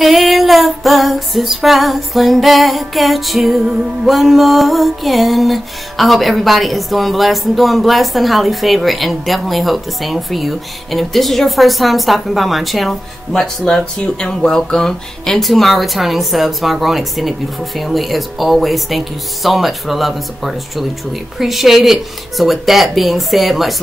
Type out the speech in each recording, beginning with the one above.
Hey love bugs, it's Roslynn back at you one more again. I hope everybody is doing blessed and doing blessed and highly favored and definitely hope the same for you. And if this is your first time stopping by my channel, much love to you and welcome. And to my returning subs, my grown extended beautiful family, as always, thank you so much for the love and support. It's truly, truly appreciated. So with that being said, much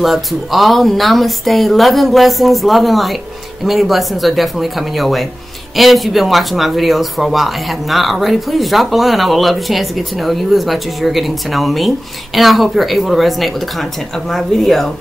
love to all. Namaste, love and blessings, love and light. And many blessings are definitely coming your way. And if you've been watching my videos for a while and have not already, please drop a line. I would love the chance to get to know you as much as you're getting to know me. And I hope you're able to resonate with the content of my video.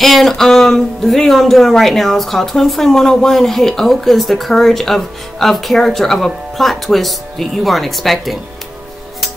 And um, the video I'm doing right now is called Twin Flame 101. Heyokas the courage of, of character of a plot twist that you weren't expecting.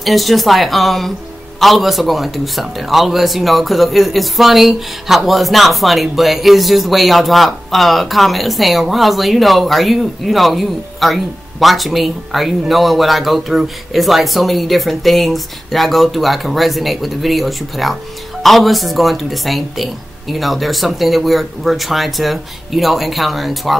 It's just like, um, all of us are going through something. All of us, you know, because it's funny. How, well, it's not funny, but it's just the way y'all drop uh, comments saying, "Roslynn, you know, are you, you know, you are you watching me? Are you knowing what I go through?" It's like so many different things that I go through. I can resonate with the videos you put out. All of us is going through the same thing. You know, there's something that we're we're trying to, you know, encounter into our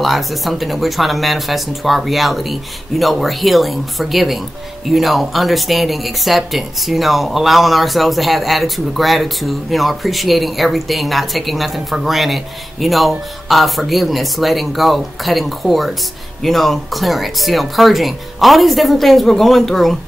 lives. There's something that we're trying to manifest into our reality. You know, we're healing, forgiving, you know, understanding, acceptance, you know, allowing ourselves to have attitude of gratitude, you know, appreciating everything, not taking nothing for granted, you know, uh, forgiveness, letting go, cutting cords, you know, clearance, you know, purging. All these different things we're going through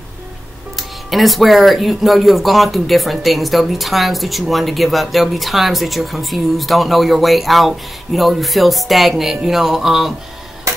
and it's where you know you have gone through different things. There'll be times that you want to give up. There'll be times that you're confused don't know your way out. You know you feel stagnant you know um,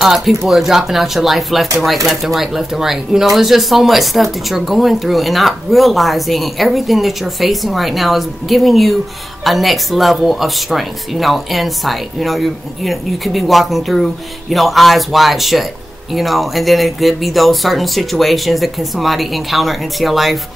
uh, people are dropping out your life left and right left and right left and right. You know it's just so much stuff that you're going through and not realizing. Everything that you're facing right now is giving you a next level of strength you know insight. You know you you, you could be walking through you know eyes wide shut you know and then it could be those certain situations that can somebody encounter into your life.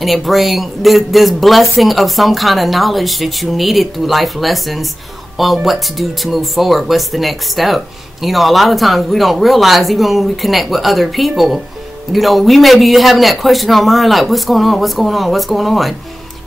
And it bring this blessing of some kind of knowledge that you needed through life lessons on what to do to move forward. What's the next step? You know a lot of times we don't realize even when we connect with other people you know we may be having that question on our mind like what's going on? What's going on? What's going on?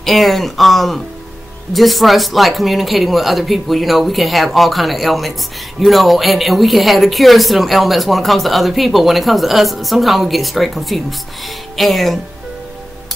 And um just for us like communicating with other people you know we can have all kind of ailments you know and, and we can have the cures to them ailments when it comes to other people. When it comes to us sometimes we get straight confused. And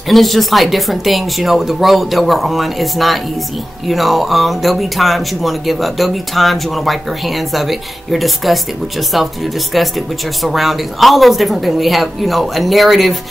and it's just like different things you know the road that we're on is not easy you know. Um, there'll be times you want to give up. There'll be times you want to wipe your hands of it. You're disgusted with yourself. You're disgusted with your surroundings. All those different things. We have you know a narrative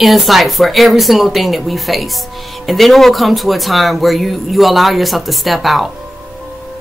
insight for every single thing that we face. And then it will come to a time where you you allow yourself to step out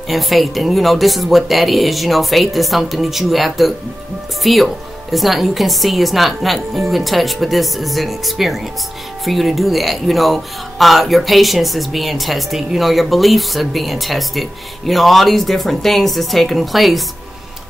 in faith. And you know, this is what that is. You know, faith is something that you have to feel. It's not you can see, it's not not you can touch, but this is an experience for you to do that. You know, uh, your patience is being tested. You know, your beliefs are being tested. You know, all these different things is taking place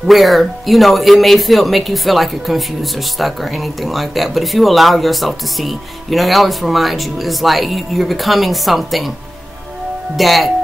where you know it may feel make you feel like you're confused or stuck or anything like that. But if you allow yourself to see you know i always remind you it's like you, you're becoming something that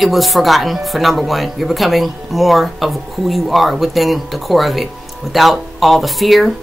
it was forgotten for number one. You're becoming more of who you are within the core of it without all the fear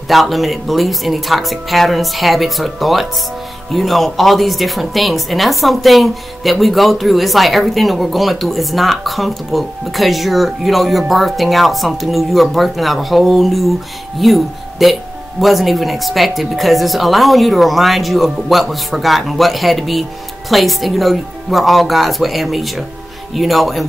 without limited beliefs any toxic patterns habits or thoughts you know all these different things. And that's something that we go through. It's like everything that we're going through is not comfortable because you're you know you're birthing out something new. You are birthing out a whole new you that wasn't even expected because it's allowing you to remind you of what was forgotten what had to be placed. And you know we're all guys with amnesia you know and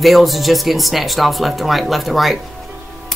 veils are just getting snatched off left and right left and right.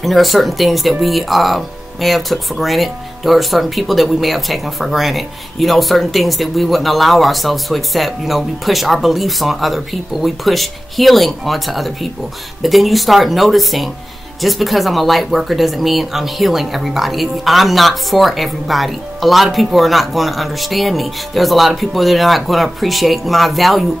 And there are certain things that we uh may have took for granted. There are certain people that we may have taken for granted. You know, certain things that we wouldn't allow ourselves to accept. You know, we push our beliefs on other people. We push healing onto other people. But then you start noticing just because I'm a light worker doesn't mean I'm healing everybody. I'm not for everybody. A lot of people are not going to understand me. There's a lot of people that are not going to appreciate my value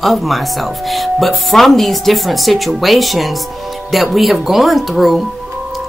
of myself. But from these different situations that we have gone through,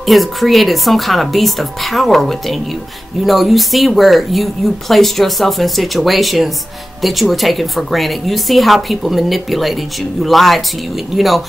has created some kind of beast of power within you. You know, you see where you you placed yourself in situations that you were taken for granted. You see how people manipulated you, you lied to you, you know,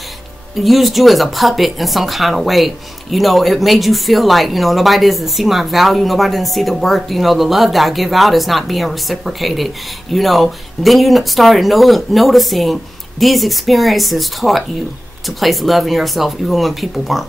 used you as a puppet in some kind of way. You know, it made you feel like, you know, nobody doesn't see my value, nobody doesn't see the worth, you know, the love that I give out is not being reciprocated. You know, then you started no- noticing these experiences taught you to place love in yourself even when people weren't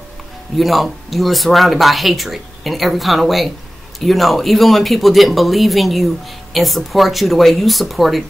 you know you were surrounded by hatred in every kind of way. You know, even when people didn't believe in you and support you the way you supported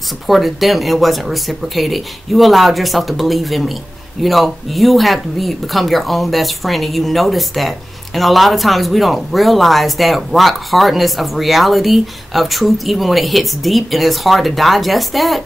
supported them and wasn't reciprocated, you allowed yourself to believe in me. You know, you have to be become your own best friend and you notice that. And a lot of times we don't realize that rock hardness of reality, of truth, even when it hits deep and it's hard to digest that,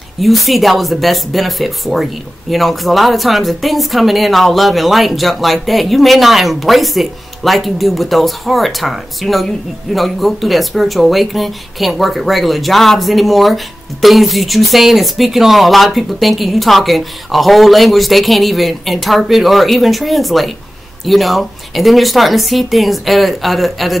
you see that was the best benefit for you. You know, because a lot of times if things coming in all love and light and junk like that, you may not embrace it like you do with those hard times. You know, you you know, you go through that spiritual awakening, can't work at regular jobs anymore. The things that you saying and speaking on, a lot of people thinking you talking a whole language they can't even interpret or even translate. You know, and then you're starting to see things at a, at a, at a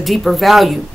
deeper value.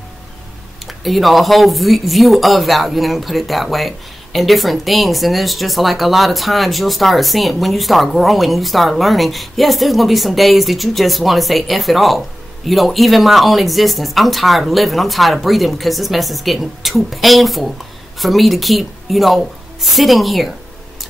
You know, a whole view of value. Let me put it that way and different things and it's just like a lot of times you'll start seeing when you start growing you start learning yes there's to be some days that you just want to say f it all you know, even my own existence. I'm tired of living. I'm tired of breathing because this mess is getting too painful for me to keep, you know, sitting here.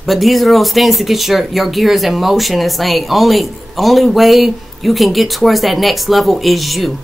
But these are those things to get your, your gears in motion. It's like only only way you can get towards that next level is you.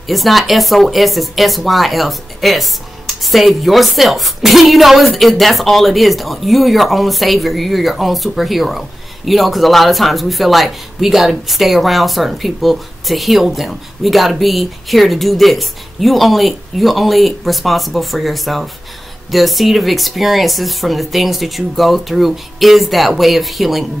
It's not SOS, it's SYS. Save yourself. you know, it, that's all it is. You're your own savior. You're your own superhero. You know because a lot of times we feel like we got to stay around certain people to heal them. We got to be here to do this. You only you only responsible for yourself. The seed of experiences from the things that you go through is that way of healing.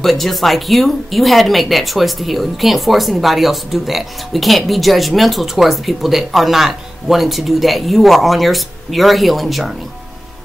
But just like you you had to make that choice to heal. You can't force anybody else to do that. We can't be judgmental towards the people that are not wanting to do that you are on your your healing journey.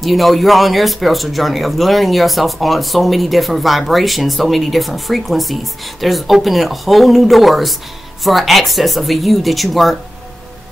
You know you're on your spiritual journey of learning yourself on so many different vibrations so many different frequencies. There's opening a whole new doors for access of a you that you weren't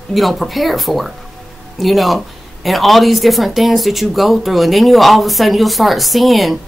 you know prepared for you know and all these different things that you go through. And then you all of a sudden you'll start seeing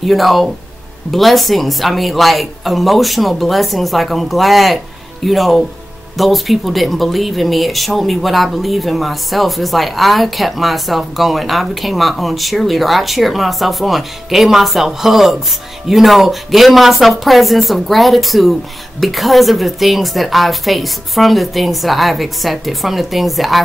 you know blessings. I mean like emotional blessings like i'm glad you know those people didn't believe in me. It showed me what I believe in myself. It's like I kept myself going. I became my own cheerleader. I cheered myself on, gave myself hugs, you know, gave myself presence of gratitude because of the things that I faced, from the things that I've accepted, from the things that I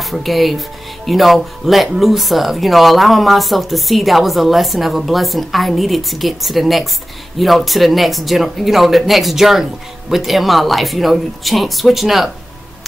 forgave, you know, let loose of, you know, allowing myself to see that was a lesson of a blessing. I needed to get to the next, you know, to the next gener, you know, the next journey within my life. You know, you change switching up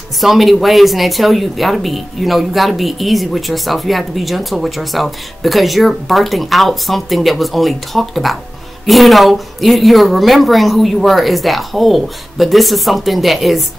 so many ways and they tell you, you got to be you know you got to be easy with yourself. You have to be gentle with yourself because you're birthing out something that was only talked about. You know you're remembering who you were is that whole but this is something that is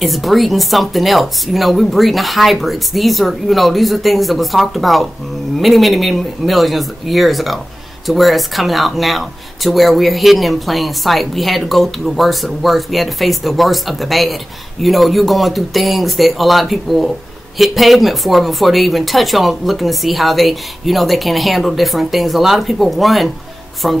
is breeding something else you know we're breeding hybrids these are you know these are things that was talked about many many many millions of years ago to where it's coming out now, to where we're hidden in plain sight. We had to go through the worst of the worst. We had to face the worst of the bad. You know, you're going through things that a lot of people hit pavement for before they even touch on looking to see how they, you know, they can handle different things. A lot of people run from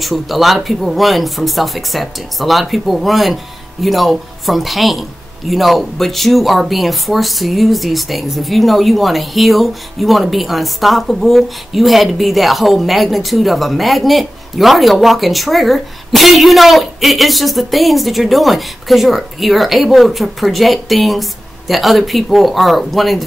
truth. A lot of people run from self-acceptance. A lot of people run, you know, from pain you know but you are being forced to use these things. If you know you want to heal you want to be unstoppable you had to be that whole magnitude of a magnet you're already a walking trigger. You know it, it's just the things that you're doing because you're you're able to project things that other people are wanting to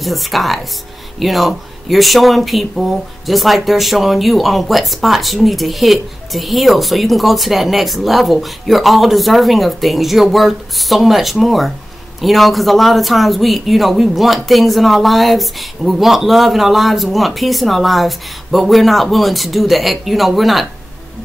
disguise you know? You're showing people just like they're showing you on what spots you need to hit to heal so you can go to that next level. You're all deserving of things. You're worth so much more you know because a lot of times we you know we want things in our lives we want love in our lives we want peace in our lives but we're not willing to do the you know we're not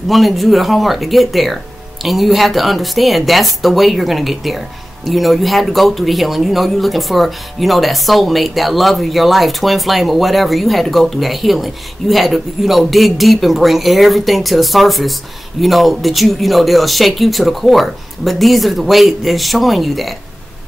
wanting to do the homework to get there. And you have to understand that's the way you're going to get there. You know you had to go through the healing. You know you're looking for you know that soulmate that love of your life twin flame or whatever. You had to go through that healing. You had to you know dig deep and bring everything to the surface you know that you you know they'll shake you to the core. But these are the way they're showing you that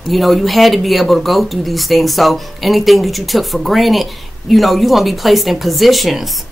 you know, you had to be able to go through these things. So anything that you took for granted, you know, you're going to be placed in positions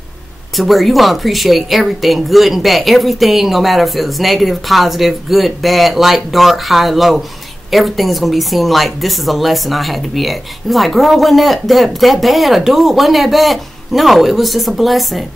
to where you're going to appreciate everything, good and bad. Everything, no matter if it was negative, positive, good, bad, light, dark, high, low. Everything is going to be seen like this is a lesson I had to be at. It was like, girl, wasn't that, that, that bad? A dude, wasn't that bad? No, it was just a blessing,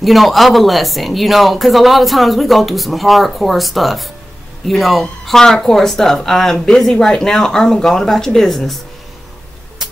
you know, of a lesson, you know, because a lot of times we go through some hardcore stuff You know, hardcore stuff. I'm busy right now. Irma, going about your business.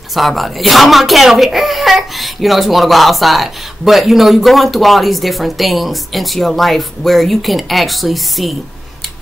Sorry about that. Y'all, my cat over here. You know, you want to go outside. But, you know, you're going through all these different things into your life where you can actually see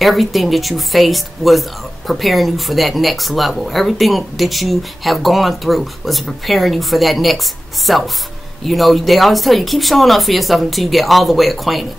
everything that you faced was uh, preparing you for that next level. Everything that you have gone through was preparing you for that next self. You know, they always tell you keep showing up for yourself until you get all the way acquainted.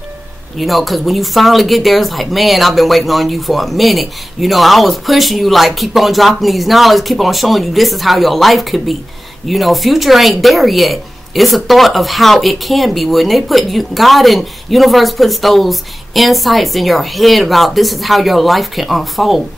You know, because when you finally get there, it's like, man, I've been waiting on you for a minute. You know, I was pushing you, like, keep on dropping these knowledge, keep on showing you this is how your life could be. You know, future ain't there yet. It's a thought of how it can be. When they put you, God and universe puts those insights in your head about this is how your life can unfold.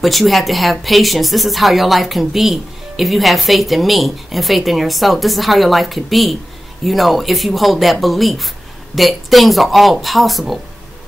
But you have to have patience. This is how your life can be if you have faith in me and faith in yourself. This is how your life could be. You know, if you hold that belief that things are all possible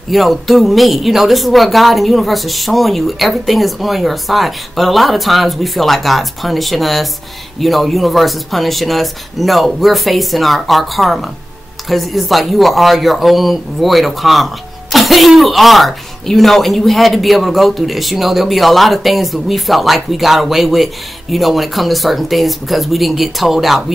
you know through me. You know this is where god and universe is showing you. Everything is on your side. But a lot of times we feel like god's punishing us. You know universe is punishing us. No we're facing our our karma. Because it's like you are your own void of karma. You are you know and you had to be able to go through this. You know there'll be a lot of things that we felt like we got away with you know when it comes to certain things because we didn't get told out. We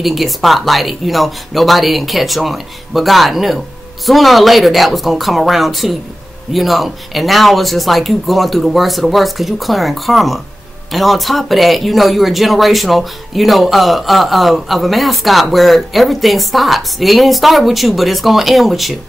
didn't get spotlighted. You know nobody didn't catch on. But god knew sooner or later that was going to come around to you, you know. And now it's just like you going through the worst of the worst because you clearing karma. And on top of that, you know, you're a generational, you know, uh, uh, uh, of a mascot where everything stops. It didn't start with you, but it's going to end with you,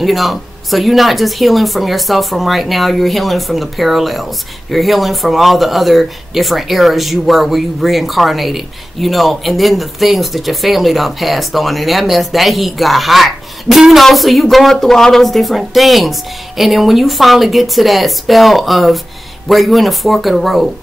you know. So you're not just healing from yourself from right now, you're healing from the parallels. You're healing from all the other different eras you were where you reincarnated, you know, and then the things that your family done passed on and that mess that heat got hot. You know, so you going through all those different things. And then when you finally get to that spell of where you're in the fork of the road,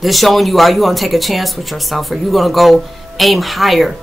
they're showing you are you gonna take a chance with yourself? Are you gonna go aim higher?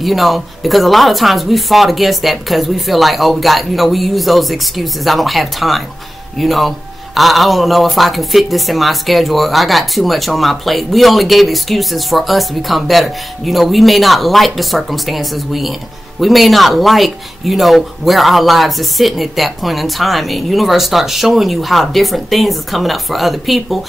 You know because a lot of times we fought against that because we feel like oh we got you know we use those excuses. I don't have time you know. I, I, don't know if i can fit this in my schedule. I got too much on my plate. We only gave excuses for us to become better. You know we may not like the circumstances we in. We may not like you know where our lives is sitting at that point in time. And universe starts showing you how different things is coming up for other people.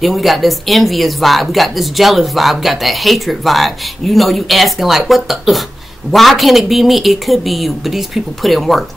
Then we got this envious vibe. We got this jealous vibe. We got that hatred vibe. You know you asking like what the ugh, why can't it be me? It could be you, but these people put in work.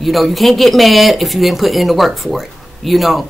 You know, you can't get mad if you didn't put in the work for it. You know,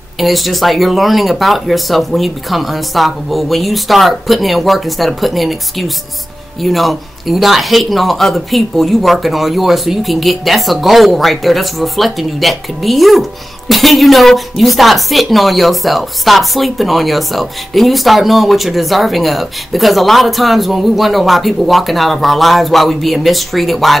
and it's just like you're learning about yourself when you become unstoppable. When you start putting in work instead of putting in excuses. You know, you're not hating on other people. You working on yours so you can get. That's a goal right there. That's reflecting you. That could be you. you know, you stop sitting on yourself, stop sleeping on yourself. Then you start knowing what you're deserving of. Because a lot of times when we wonder why people walking out of our lives, why we being mistreated, why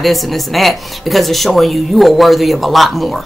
this and this and that, because it's showing you you are worthy of a lot more.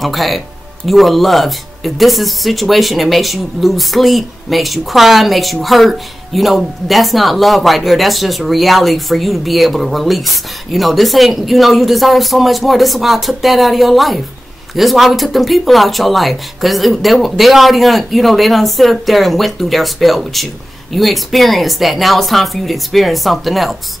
Okay, you are loved. If this is a situation that makes you lose sleep, makes you cry, makes you hurt, you know that's not love right there that's just reality for you to be able to release you know this ain't you know you deserve so much more this is why i took that out of your life this is why we took them people out your life because they they already done, you know they done sit up there and went through their spell with you. You experienced that. Now it's time for you to experience something else.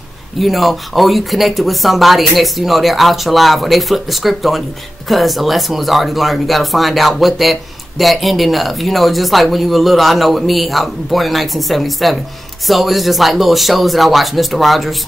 You know, or you connected with somebody and next you know they're out your life or they flipped the script on you because the lesson was already learned. You got to find out what that that ending of. You know, just like when you were little. I know with me, I was born in 1977, so it's just like little shows that I watched. Mr. Rogers,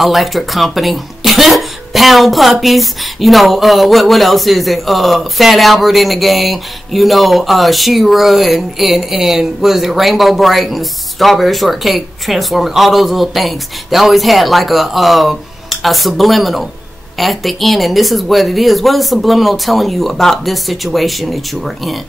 Electric Company. Pound Puppies, you know, uh, what what else is it? Uh, Fat Albert in the game, you know, uh, She-Ra and, and, and what is it, Rainbow Brite and Strawberry Shortcake transforming all those little things. They always had like a, a, a subliminal at the end, and this is what it is. What is subliminal telling you about this situation that you are in?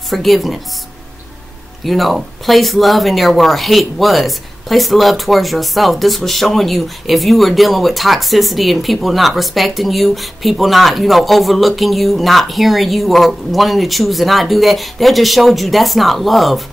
Forgiveness. You know, place love in there where hate was. Place the love towards yourself. This was showing you if you were dealing with toxicity and people not respecting you, people not, you know, overlooking you, not hearing you or wanting to choose to not do that, that just showed you that's not love.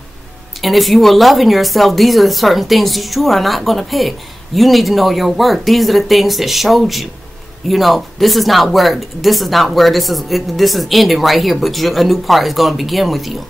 And if you were loving yourself, these are the certain things that you are not going to pick. You need to know your work. These are the things that showed you. You know, this is not where this is not where this is this is ending right here, but a new part is going to begin with you.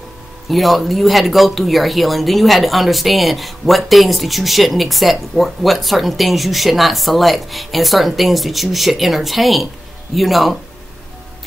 You know, you had to go through your healing. Then you had to understand what things that you shouldn't accept, what certain things you should not select, and certain things that you should entertain. You know,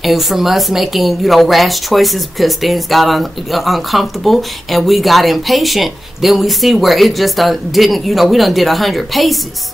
and from us making you know rash choices because things got un- uncomfortable and we got impatient then we see where it just uh, didn't you know we done did a hundred paces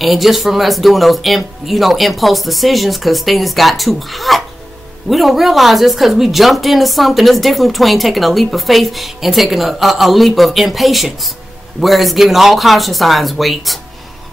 and just from us doing those you know impulse decisions because things got too hot we don't realize just because we jumped into something it's different between taking a leap of faith and taking a, a, a leap of impatience where it's giving all caution signs wait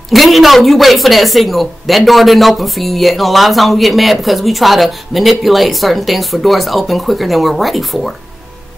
then you know you wait for that signal. That door didn't open for you yet, and a lot of times we get mad because we try to manipulate certain things for doors to open quicker than we're ready for.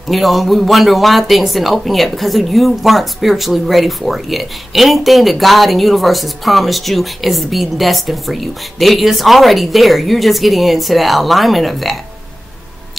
You know, and we wonder why things didn't open yet because you weren't spiritually ready for it yet. Anything that God and universe has promised you is to be destined for you. It's already there. You're just getting into that alignment of that.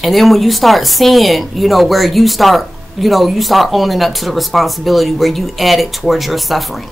And then when you start seeing, you know, where you start, you know, you start owning up to the responsibility where you add it towards your suffering.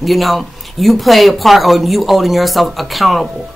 You know, you play a part or you holding yourself accountable.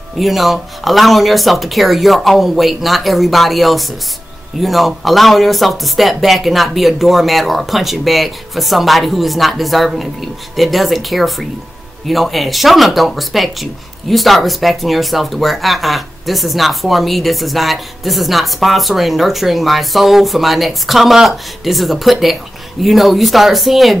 You know, allowing yourself to carry your own weight, not everybody else's. You know, allowing yourself to step back and not be a doormat or a punching bag for somebody who is not deserving of you, that doesn't care for you. You know, and showing up don't respect you. You start respecting yourself to where, uh uh, this is not for me. This is not, this is not sponsoring, nurturing my soul for my next come up. This is a put down. You know, you start seeing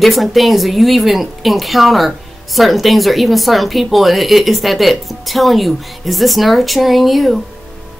different things, or you even encounter certain things or even certain people and it, it's that that telling you is this nurturing you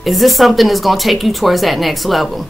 is this something that's going to take you towards that next level?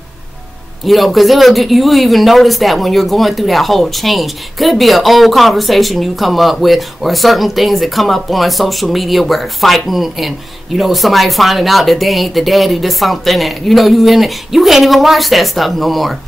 You know because it'll do, you even notice that when you're going through that whole change. Could be an old conversation you come up with or certain things that come up on social media where fighting and you know somebody finding out that they ain't the daddy to something and you know you in it, you can't even watch that stuff no more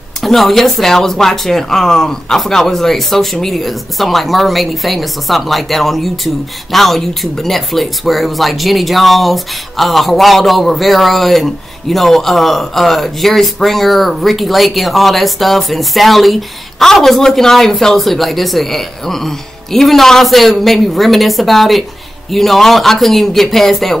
no, yesterday I was watching. Um, I forgot what was like social media, something like "Murder Made Me Famous" or something like that on YouTube. Not on YouTube, but Netflix, where it was like Jenny Jones, uh, Geraldo Rivera, and you know uh, uh, Jerry Springer, Ricki Lake, and all that stuff, and Sally. I was looking. I even fell asleep. Like this, is, uh, even though I said me reminisce about it. You know, I, I couldn't even get past that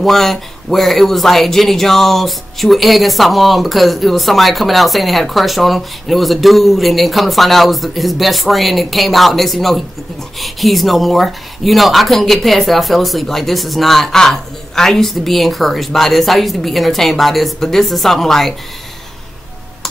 one where it was like Jenny Jones, she was egging something on because it was somebody coming out saying they had a crush on him, and it was a dude, and then come to find out it was his best friend, and came out, and they said, know, he, he's no more. You know, I couldn't get past that. I fell asleep. Like this is not. I I used to be encouraged by this. I used to be entertained by this, but this is something like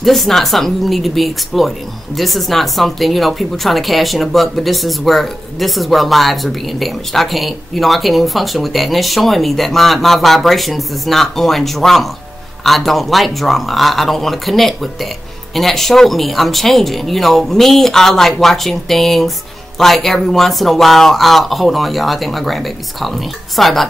this is not something you need to be exploiting. This is not something you know people trying to cash in a buck, but this is where this is where lives are being damaged. I can't you know I can't even function with that, and it's showing me that my my vibrations is not on drama. I don't like drama. I, I don't want to connect with that, and that showed me I'm changing. You know, me I like watching things like every once in a while I'll hold on y'all I think my grandbaby's calling me sorry about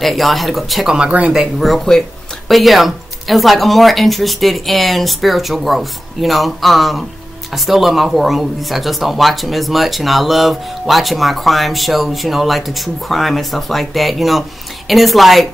that y'all I had to go check on my grandbaby real quick but yeah it's like I'm more interested in spiritual growth. You know, um, I still love my horror movies. I just don't watch them as much, and I love watching my crime shows. You know, like the true crime and stuff like that. You know, and it's like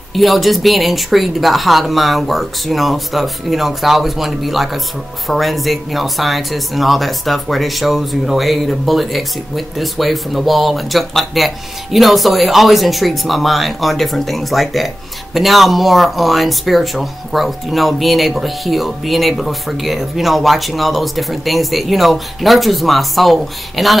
you know, just being intrigued about how the mind works, you know, stuff, you know, because I always wanted to be like a forensic, you know, scientist and all that stuff where it shows, you know, hey, the bullet exit went this way from the wall and junk like that, you know, so it always intrigues my mind on different things like that. But now I'm more on spiritual growth, you know, being able to heal, being able to forgive, you know, watching all those different things that, you know, nurtures my soul. And I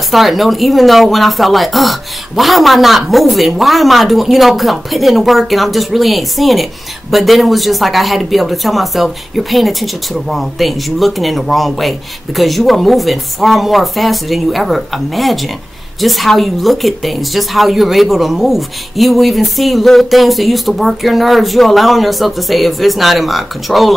started knowing, even though when I felt like, ugh, why am I not moving? Why am I doing, you know, because I'm putting in the work and I'm just really really ain't seeing it. But then it was just like I had to be able to tell myself, you're paying attention to the wrong things. You're looking in the wrong way because you are moving far more faster than you ever imagined just how you look at things, just how you're able to move. You will even see little things that used to work your nerves. You're allowing yourself to say, if it's not in my control,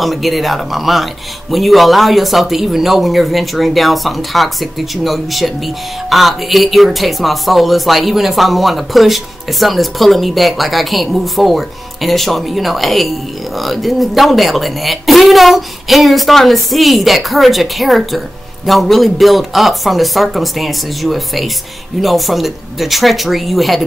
I'm going to get it out of my mind. When you allow yourself to even know when you're venturing down something toxic that you know you shouldn't be, uh, it irritates my soul. It's like, even if I'm wanting to push, it's something that's pulling me back, like I can't move forward. And it's showing me, you know, hey, uh, don't dabble in that, you know? And you're starting to see that courage of character don't really build up from the circumstances you have faced, you know, from the, the treachery you had to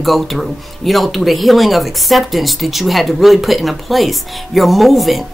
go through, you know, through the healing of acceptance that you had to really put into place. You're moving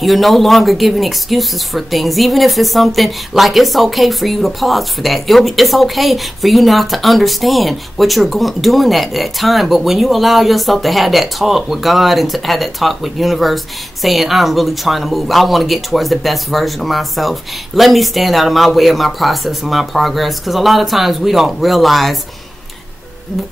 you're no longer giving excuses for things, even if it's something like it's okay for you to pause for that. Be, it's okay for you not to understand what you're going, doing at that time. But when you allow yourself to have that talk with God and to have that talk with universe, saying, "I'm really trying to move. I want to get towards the best version of myself. Let me stand out of my way of my process and my progress." Because a lot of times we don't realize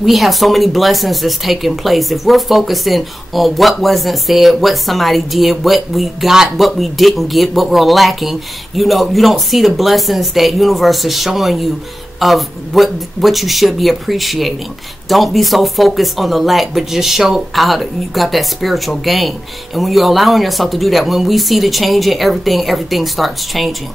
we have so many blessings that's taking place. If we're focusing on what wasn't said, what somebody did, what we got, what we didn't get, what we're lacking, you know, you don't see the blessings that universe is showing you of what what you should be appreciating. Don't be so focused on the lack, but just show how to, you got that spiritual gain. And when you're allowing yourself to do that, when we see the change in everything, everything starts changing.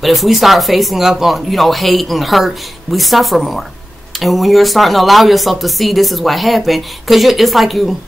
But if we start facing up on you know hate and hurt, we suffer more. And when you're starting to allow yourself to see this is what happened, because it's like you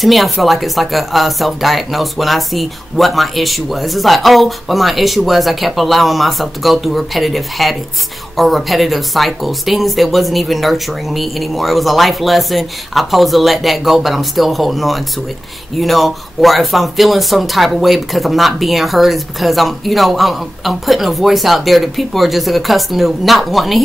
to me, I feel like it's like a, a self-diagnose when I see what my issue was. It's like, oh, what my issue was, I kept allowing myself to go through repetitive habits or repetitive cycles, things that wasn't even nurturing me anymore. It was a life lesson. I supposed to let that go, but I'm still holding on to it, you know. Or if I'm feeling some type of way because I'm not being heard, it's because I'm, you know, I'm, I'm putting a voice out there that people are just accustomed to not wanting to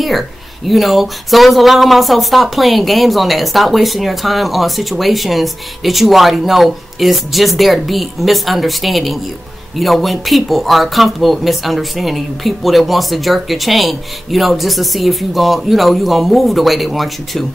hear you know? So it's allowing myself stop playing games on that. Stop wasting your time on situations that you already know is just there to be misunderstanding you. You know when people are comfortable with misunderstanding you people that wants to jerk your chain you know just to see if you going you know you're gonna move the way they want you to.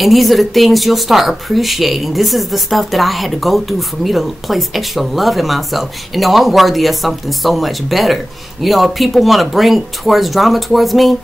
And these are the things you'll start appreciating. This is the stuff that I had to go through for me to place extra love in myself. And know I'm worthy of something so much better. You know, if people want to bring towards drama towards me,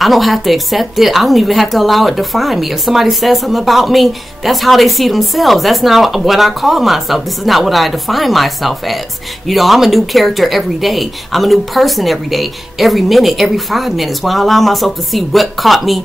I don't have to accept it. I don't even have to allow it to define me. If somebody says something about me, that's how they see themselves. That's not what I call myself. This is not what I define myself as. You know, I'm a new character every day. I'm a new person every day, every minute, every five minutes. When I allow myself to see what caught me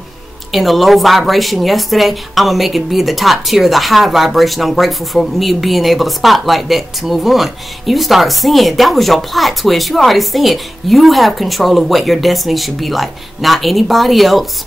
in a low vibration yesterday, I'm gonna make it be the top tier, the high vibration. I'm grateful for me being able to spotlight that to move on. You start seeing that was your plot twist. You already see it. You have control of what your destiny should be like, not anybody else.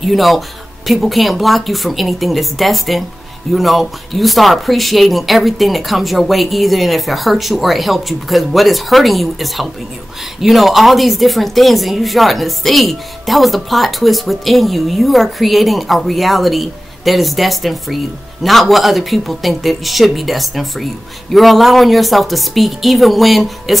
You know, people can't block you from anything that's destined you know you start appreciating everything that comes your way either and if it hurts you or it helped you because what is hurting you is helping you. You know all these different things and you starting to see that was the plot twist within you. You are creating a reality that is destined for you not what other people think that should be destined for you. You're allowing yourself to speak even when it's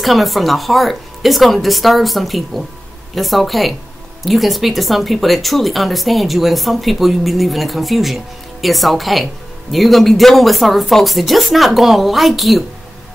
coming from the heart it's going to disturb some people. It's okay. You can speak to some people that truly understand you and some people you be leaving in confusion. It's okay you're going to be dealing with certain folks that just not going to like you.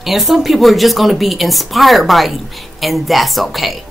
And some people are just going to be inspired by you. And that's okay.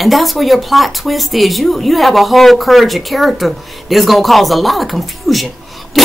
And that's where your plot twist is. You you have a whole courage of character that's going to cause a lot of confusion.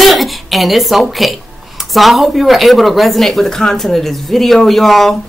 and it's okay. So I hope you were able to resonate with the content of this video, y'all.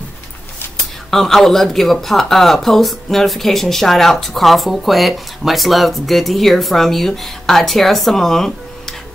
Um, I would love to give a po uh, post notification shout out to Carl Fulquet. Much love. Good to hear from you. Uh, Tara Simone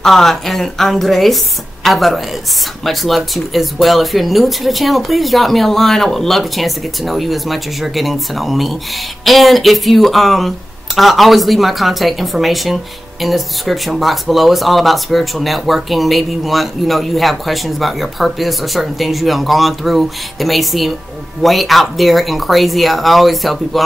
uh, and Andres Alvarez. Much love to you as well. If you're new to the channel, please drop me a line. I would love the chance to get to know you as much as you're getting to know me. And if you, um, I always leave my contact information in this description box below. It's all about spiritual networking. Maybe you want, you know, you have questions about your purpose or certain things you have gone through that may seem way out there and crazy. I, I always tell people I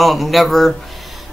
don't never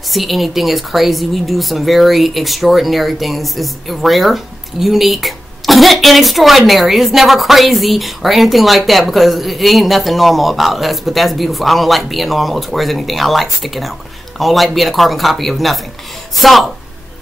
see anything as crazy. We do some very extraordinary things. It's rare unique and extraordinary. It's never crazy or anything like that because it ain't nothing normal about us. But that's beautiful. I don't like being normal towards anything. I like sticking out. I don't like being a carbon copy of nothing. So,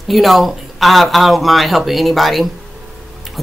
you know, I, I don't mind helping anybody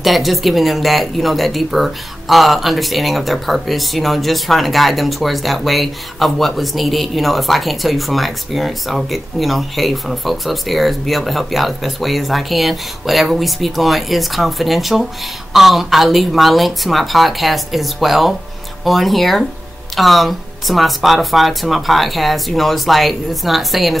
that just giving them that you know that deeper uh, understanding of their purpose you know just trying to guide them towards that way of what was needed you know if i can't tell you from my experience i'll get you know hey from the folks upstairs be able to help you out as best way as i can whatever we speak on is confidential um, i leave my link to my podcast as well on here um, to my Spotify, to my podcast. You know, it's like it's not saying the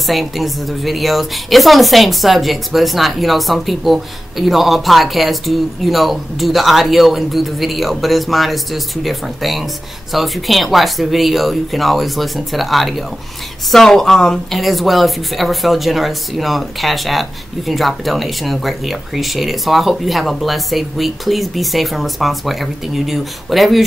same things as the videos. It's on the same subjects, but it's not. You know, some people, you know, on podcasts do you know do the audio and do the video, but as mine is just two different things. So if you can't watch the video, you can always listen to the audio. So um, and as well, if you've ever felt generous, you know, Cash App, you can drop a donation and greatly appreciate it. So I hope you have a blessed, safe week. Please be safe and responsible at everything you do. Whatever you're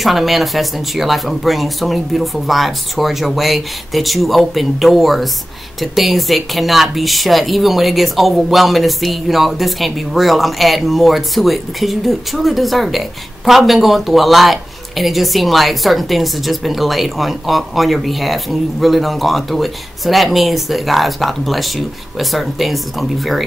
trying to manifest into your life, I'm bringing so many beautiful vibes vibes towards your way, that you open doors to things that cannot be shut. Even when it gets overwhelming to see, you know, this can't be real, I'm adding more to it because you do truly deserve that. Probably been going through a lot and it just seemed like certain things have just been delayed on, on, on your behalf and you really done gone through it. So that means that God is about to bless you with certain things that's going to be very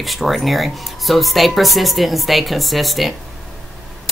extraordinary. So stay persistent and stay consistent.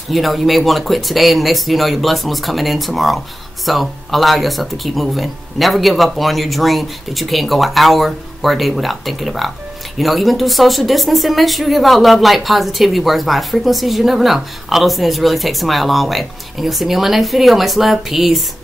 You know, you may want to quit today and next you know your blessing was coming in tomorrow. So allow yourself to keep moving. Never give up on your dream that you can't go an hour or a day without thinking about. You know, even through social distancing, make sure you give out love, light, positivity, words, vibes, frequencies. You never know. All those things really take somebody a long way. And you'll see me on my next video. Much love. Peace.